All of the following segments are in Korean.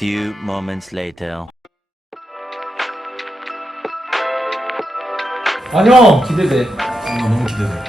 few moments later. 아형 기대돼. 아, 너무 기대돼.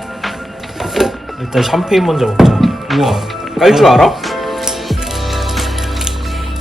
일단 샴페인 먼저 먹자. 우와. 깔 줄 알아?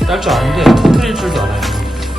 딸 줄 아는데 터트릴 줄도 알아요.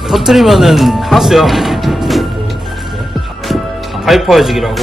터트리면은 하수야. 하이퍼해지기라고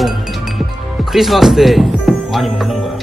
크리스마스 때 많이 먹는 거야.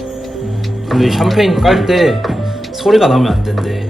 근데 샴페인 깔 때 소리가 나면 안 된대.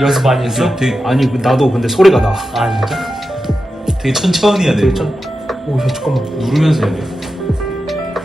연습 많이 했어? 되게, 아니 그 나도 근데 소리가 나. 아 진짜? 되게 천천히 해야 돼. 되게 천. 오, 야 잠깐만. 누르면서 해야 돼.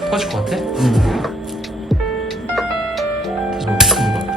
터질 것 같아?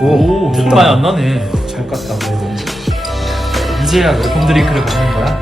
오, 좀 많이 안 나네. 잘 깠다. 그래도. 이제야 웰컴 드링크를 먹는 거야?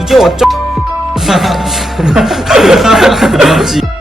이제 왔죠?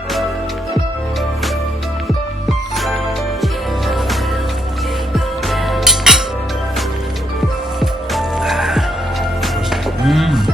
음.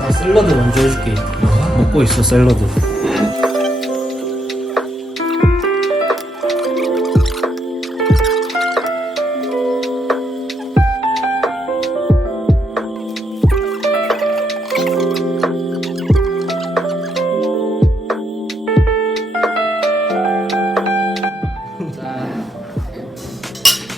아, 샐러드 먼저 해줄게. 먹고 있어 샐러드.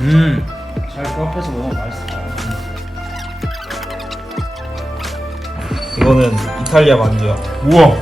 음. 잘 조합해서 먹으면 맛있어. 이거는 이탈리아 만두야. 우와.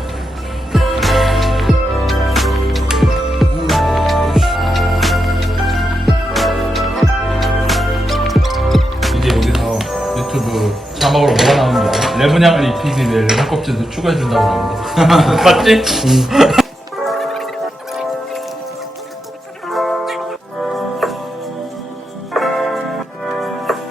이제 여기서 유튜브 자막으로 뭐가 나오는 줄 알아? 레몬향을 입히기 위해 레몬 껍질도 추가해준다고 나옵니다. 맞지?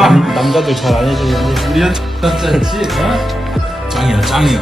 남, 남자들 잘 안 해주는데. 우리 한 X짜리지? 어? 짱이야, 짱이야.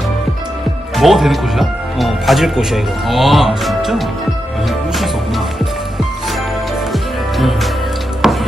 먹어도 되는 곳이야? 어 바질 꽃이야 이거. 아, 진짜? 아직 꽃이 있었구나.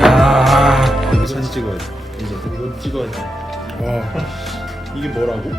야 이거 사진 찍어야 돼. 이제 이거 찍어야 돼. 와. 이게 뭐라고?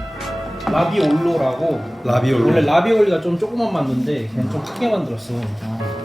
라비올로라고. 라비올로. 원래 라비올리가 좀 조그만 만두인데 그냥 좀 크게 만들었어.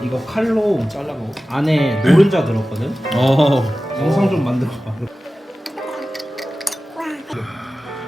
이거 칼로 잘라고 안에 노른자 들었거든. 어. 영상 좀 만들어봐.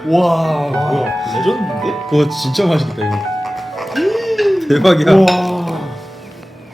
와. 뭐야? 레전드인데? 그거 진짜 맛있겠다 이거. 대박이야. 와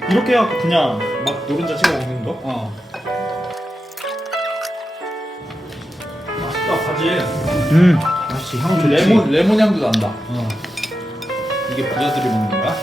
이렇게 해갖고 그냥 막 노른자 찍어 먹는 거? 어. 맛있다, 바질. 음. 맛이 향 좋지. 레몬, 레몬 향도 난다. 어. 이게 부자들이 먹는 거야?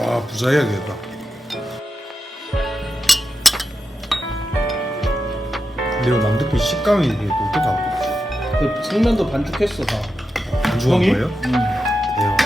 와 부자야 되겠다. 근데 이거 남대피 식감이 되게 독특하다. 그 생면도 반죽했어 다. 안주한 형이? 거예요? 음. 대박.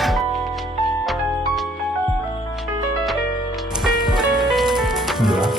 뭐야?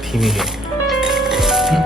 비밀이야.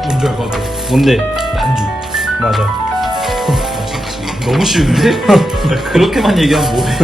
뭔지 알것 같아. 뭔데? 반죽. 맞아. 너무 쉬운데? 그렇게만 얘기하면 뭐해?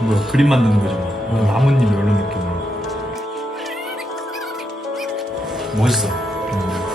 뭐야 그림 만드는 거지 뭐 나뭇잎 이런 느낌으로 멋있어 음.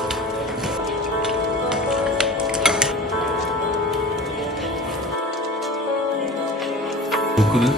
좋거든?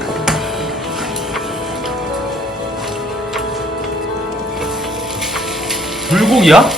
불고기야?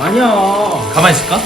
아니야. 가만히 있을까?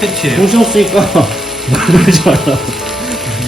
패티예요 정신없으니까 말하지 마라.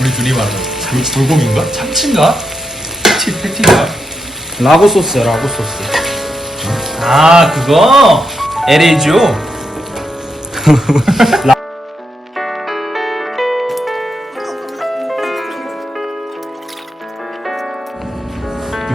우리 둘이 말하자 불, 불고기인가? 참치인가? 패티 패티가 라고 소스야 라고 소스. 아 그거 LA죠?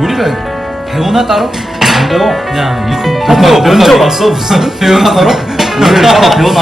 요리를 배우나 따로? 안 배워 그냥 이거 너 면접 왔어 무슨? 배우나 따로? 요리를 따로 배우나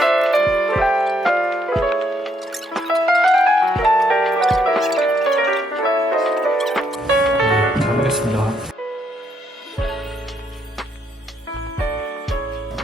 잘 먹겠습니다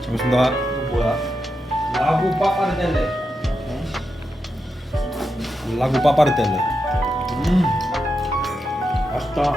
잘 먹습니다. 뭐야? 라고 빠빠르델레. 라구 빠빠르텔레. 맛있다.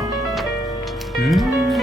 음.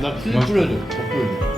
나 치즈 뿌려줘 더 뿌려줘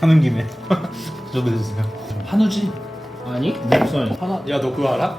하는 김에 저도 해주세요. 한우지? 아니 무슨? 한우 야너 그거 알아?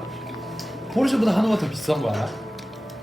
포르쉐보다 한우가 더 비싼 거 알아?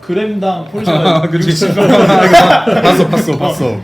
그램당 아, 포르쉐가 그치. 60 봤어, 봤어, 봤어.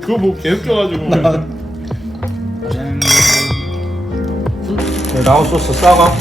그거 뭐 개웃겨가지고 라고 소스 싸가.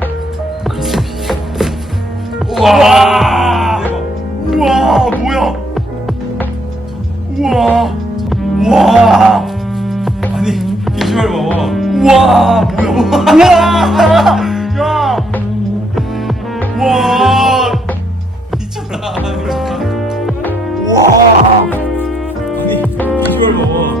이걸 먹어.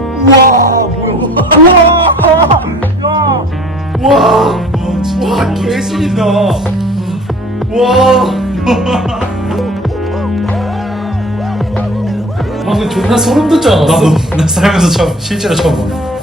와 개신이다. 와. 방금 존나 소름 돋지 않았어? 나도 나 살면서 처음 실제로 처음 봐.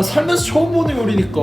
아 살면서 처음 보는 요리니까.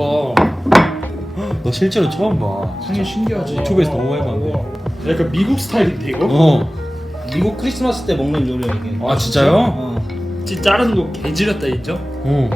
너 실제로 처음 봐. 당연히 신기하지. 유튜브에서 너무 많이 봤는데. 약간 미국 스타일인데 이거? 어. 미국 크리스마스 때 먹는 요리야 이게. 아 진짜요? 어. 진짜 자르는 거 개지렸다 인정? 어.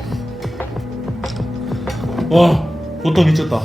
와 보통 미쳤다.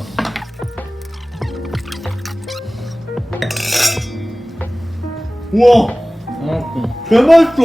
우와 어. 개 맛있어.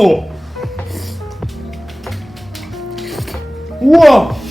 우와.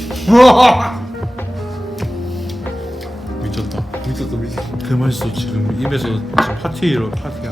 미쳤다. 미쳤다 미쳤다. 그 맛있어 지금 입에서 지금 파티로 파티야.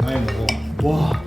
많이 먹어. 와.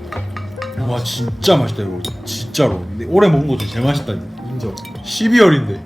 와 진짜 맛있다 이거 진짜로. 근데 올해 먹은 거 중에 제일 맛있다 이거. 인정. 12월인데.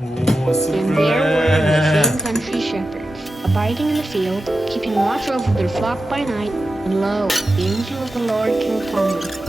And there were the same country shepherds, abiding in the field, keeping watch over their flock by night. And lo, the angel of the Lord came upon them.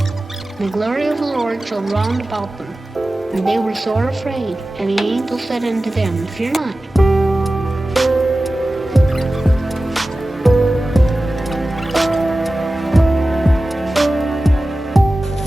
The glory of the Lord shone round about them. And they were sore afraid. And the angel said unto them, Fear not.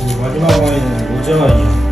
이 마지막 와인은 로제 와인이야.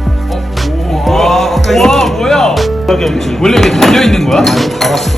와, 와 뭐야? 여기 없지. 원래 이게 달려 있는 거야? 달았어.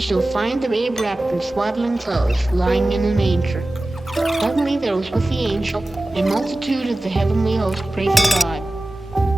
Ye shall find the babe wrapped in swaddling clothes, lying in a manger. Suddenly there was with the angel a multitude of the heavenly host praising God,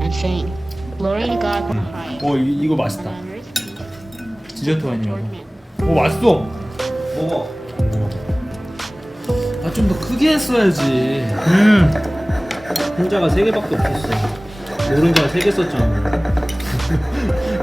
and saying, Glory to God in the highest. 어 이, 이거 맛있다. 디저트 와인이라고. 오 맛있어. 먹어. 아 좀 더 크게 했어야지. 혼자가 세 개밖에 없었어. 노른자가 세 개 썼잖아.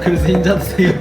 그래서 흰자도 세 개.